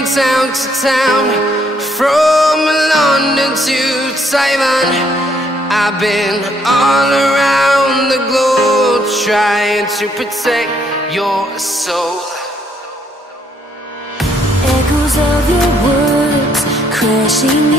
to town, from London to Taiwan. I've been all around the globe trying to protect your soul. Echoes of your words crashing